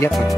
Yep.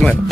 What?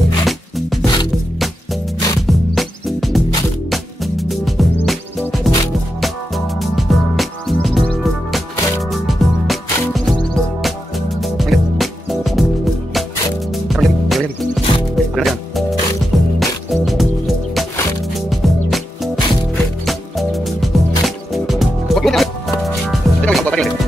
No, que ir